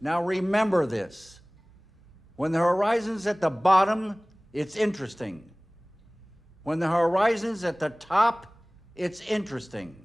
Now remember this. When the horizon's at the bottom, it's interesting. When the horizon's at the top, it's interesting.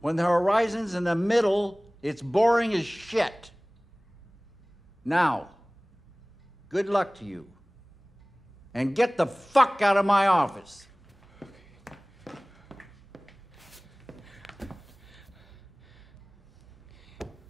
When the horizon's in the middle, it's boring as shit. Now, good luck to you. And get the fuck out of my office.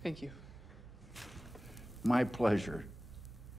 Thank you. My pleasure.